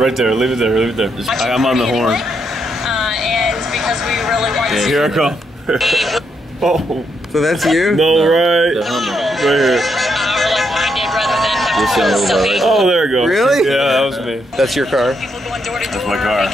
Right there. Leave it there. Leave it there. Just- I, am on the horn. Uh, and because we really wanted to Here I come. oh So that's you? no! Right. The Hummer. Right here. uh, like minded rather than having This to young still boy. be Oh, there you go. Really? Yeah, that was me. That's your car. people going door to door. my car.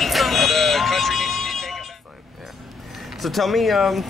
So tell me, um,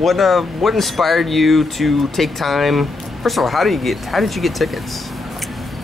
what uh, what inspired you to take time? First of all, how did you get how did you get tickets?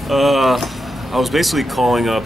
Uh, I was basically calling up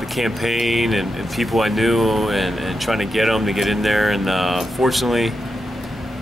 the campaign and, and people I knew and, and trying to get them to get in there. And uh, fortunately,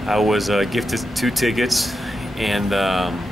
I was uh, gifted two tickets, and um,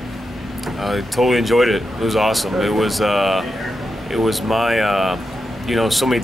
I totally enjoyed it. It was awesome. It was uh, it was my uh, you know so many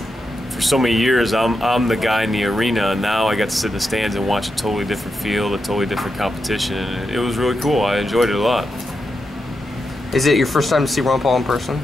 for so many years I'm I'm the guy in the arena. And now I got to sit in the stands and watch a totally different field, a totally different competition, and it was really cool. I enjoyed it a lot. Is it your first time to see Ron Paul in person?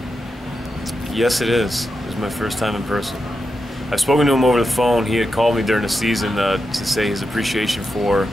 Yes, it is. My first time in person. I've spoken to him over the phone. He had called me during the season uh, to say his appreciation for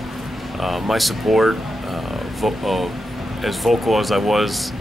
uh, my support, uh, vo- uh, as vocal as I was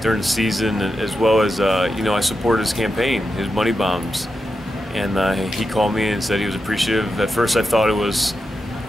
during the season, as well as uh, you know, I supported his campaign, his money bombs, and uh, he called me and said he was appreciative. At first, I thought it was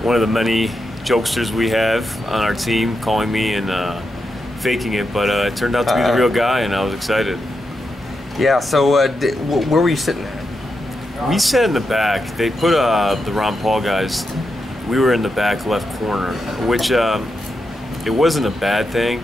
one of the many jokesters we have on our team calling me and uh, faking it, but uh, it turned out to be the Uh-uh. real guy, and I was excited. Yeah. So uh, di- wh- where were you sitting at? We sat in the back. They put uh, the Ron Paul guys. We were in the back left corner, which um, it wasn't a bad thing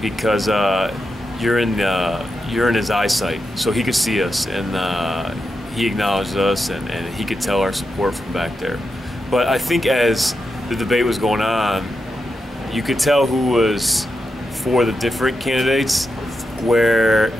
because uh, you're in uh, you're in his eyesight, so he could see us and uh, he acknowledged us and, and he could tell our support from back there. But I think as the debate was going on, you could tell who was for the different candidates, where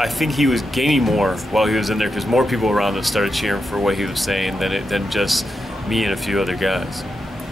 I think he was gaining more while he was in there because more people around us started cheering for what he was saying than it, than just me and a few other guys.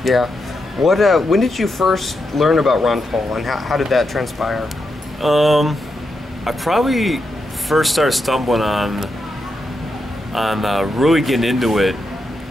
Yeah. What? Uh, when did you first learn about Ron Paul, and how, how did that transpire? Um, I probably first started stumbling on on uh, really getting into it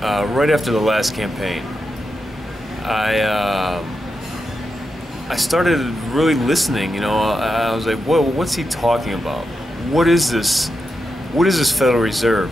uh, right after the last campaign. I um I started really listening. You know, I, I was like, "What? What's he talking about? What is this? What is this Federal Reserve?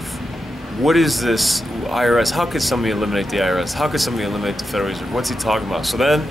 What is this IRS? How could somebody eliminate the IRS? How could somebody eliminate the Federal Reserve? What's he talking about?" So then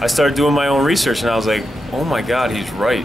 I started doing my own research, and I was like, "Oh my God, he's right."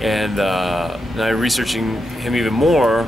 And uh, and I researching him even more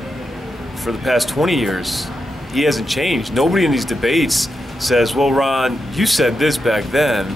for the past 20 years. He hasn't changed. Nobody in these debates says, "Well, Ron, you said this back then,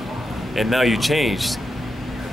and now you changed."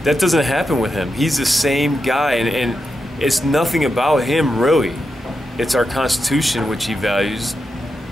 That doesn't happen with him. He's the same guy, and, and it's nothing about him really. It's our Constitution which he values.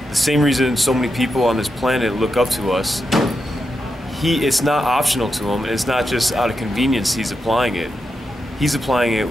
The same reason so many people on this planet look up to us. He, it's not optional to him. and It's not just out of convenience. He's applying it. He's applying it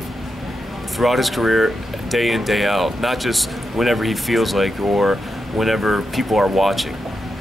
throughout his career, day in, day out, not just whenever he feels like or whenever people are watching.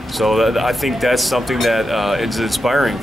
So that, I think that's something that uh, is inspiring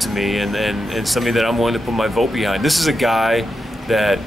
to me and, and, and something that I'm willing to put my vote behind. This is a guy that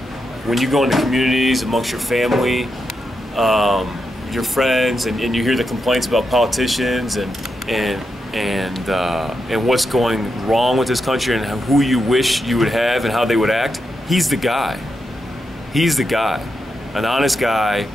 when you go into communities amongst your family, um, your friends, and, and you hear the complaints about politicians and and and uh, and what's going wrong with this country and who you wish you would have and how they would act. He's the guy. He's the guy, an honest guy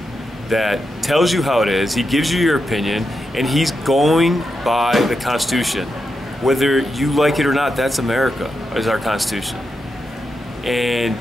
that tells you how it is. He gives you your opinion, and he's going by the Constitution. Whether you like it or not, that's America, is our Constitution. And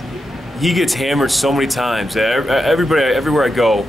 he gets hammered so many times that uh, everybody, everywhere I go,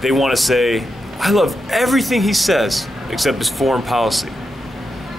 they want to say, I love everything he says except his foreign policy.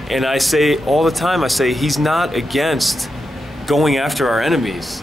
And I say all the time, I say, he's not against going after our enemies.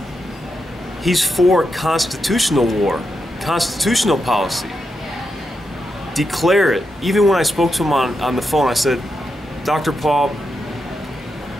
He's for constitutional war, constitutional policy. Declare it. Even when I spoke to him on, on the phone, I said, Dr. Paul,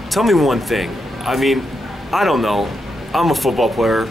tell me one thing. I mean, I don't know. I'm a football player.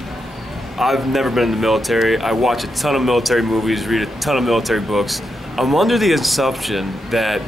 I've never been in the military. I watch a ton of military movies, read a ton of military books. I'm under the assumption that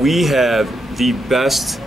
we have the best,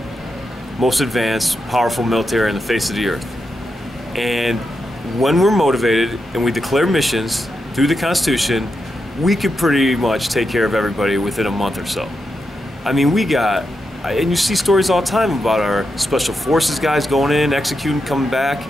most advanced, powerful military on the face of the earth. And when we're motivated and we declare missions through the Constitution, we could pretty much take care of everybody within a month or so. I mean, we got, and you see stories all the time about our special forces guys going in, executing, coming back.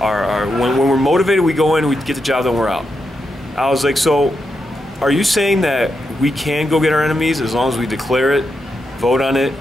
When, when we're motivated, we go in, we get the job, then we're out. I was like, so are you saying that we can go get our enemies as long as we declare it, vote on it,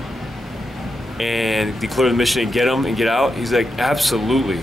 and declare the mission and get them and get out? He's like, absolutely.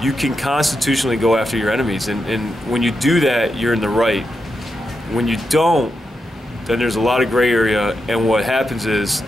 You can constitutionally go after your enemies, and, and when you do that, you're in the right. When you don't, then there's a lot of gray area, and what happens is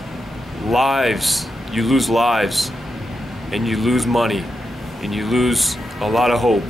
lives, you lose lives, and you lose money, and you lose a lot of hope.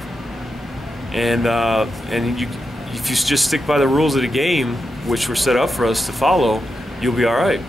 And uh, and you, if you just stick by the rules of the game, which were set up for us to follow, you'll be all right.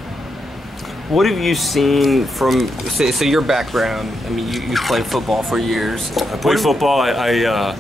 What have you seen from say, so your background? I mean, you, you played football for years. I played football. I I, uh,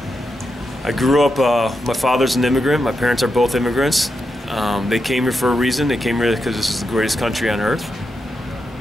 I grew up. Uh, my father's an immigrant. My parents are both immigrants. Um, they came here for a reason. They came here because this is the greatest country on earth,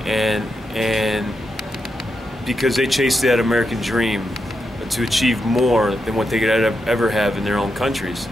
and and because they chased that American dream to achieve more than what they could ever have in their own countries.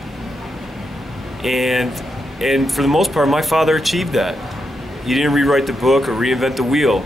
And and for the most part, my father achieved that. He didn't rewrite the book or reinvent the wheel.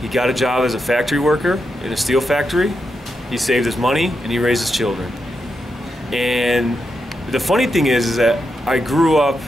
He got a job as a factory worker in a steel factory. He saved his money and he raised his children. And the funny thing is, is that I grew up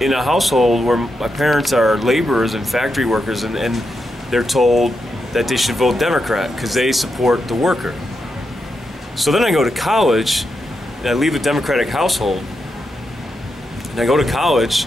in a household where my parents are laborers and factory workers, and, and they're told that they should vote Democrat because they support the worker. So then I go to college, and I leave a Democratic household, and I go to college,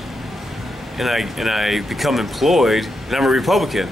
and I and I become employed, and I'm a Republican.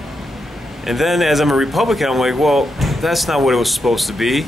And then as I'm a Republican, I'm like, well, that's not what it was supposed to be,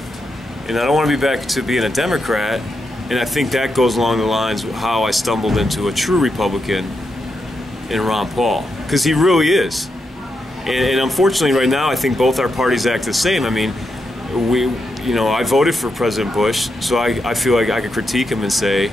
and I don't want to be back to being a Democrat. And I think that goes along the lines of how I stumbled into a true Republican in Ron Paul, because he really is. And, and unfortunately, right now, I think both our parties act the same. I mean, we, you know, I voted for President Bush, so I, I feel like I could critique him and say,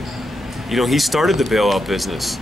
you know, he started the bailout business.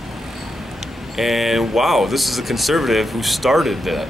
And wow, this is a conservative who started that.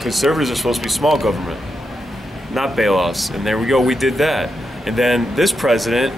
Conservatives are supposed to be small government, not bailouts. And there we go, we did that. And then this president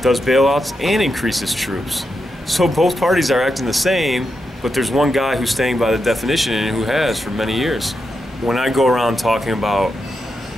does bailouts and increases troops. So both parties are acting the same, but there's one guy who's staying by the definition and who has for many years. When I go around talking about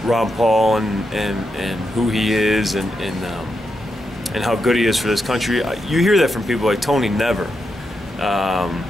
Ron Paul and, and, and who he is and, and um, and how good he is for this country. You hear that from people like Tony Never. Um,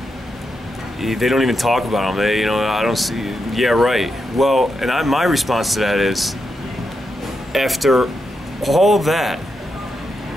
they don't even talk about him. They, you know, I don't see. Yeah, right. Well, and I, my response to that is, after all that,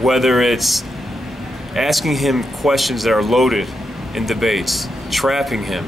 whether it's asking him questions that are loaded in debates, trapping him,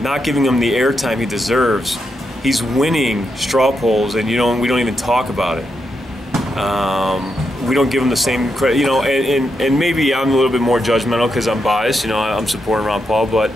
not giving him the airtime he deserves, he's winning straw polls, and you don't. We don't even talk about it. Um, we don't give him the same credit, you know, and, and, and maybe I'm a little bit more judgmental because I'm biased, you know, I'm supporting Ron Paul, but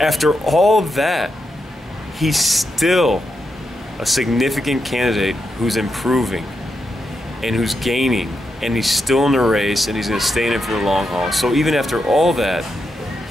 after all of that, he's still a significant candidate who's improving and who's gaining, and he's still in the race and he's going to stay in it for the long haul. So even after all that,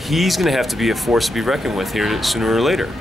he's going to have to be a force to be reckoned with here sooner or later.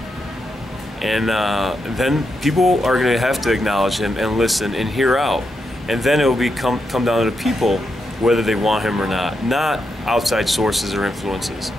And uh, then people are going to have to acknowledge him and listen and hear out and then it will be come, come down to the people whether they want him or not, not outside sources or influences.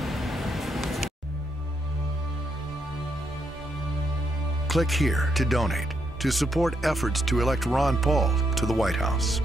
Click here to donate to support efforts to elect Ron Paul to the White House.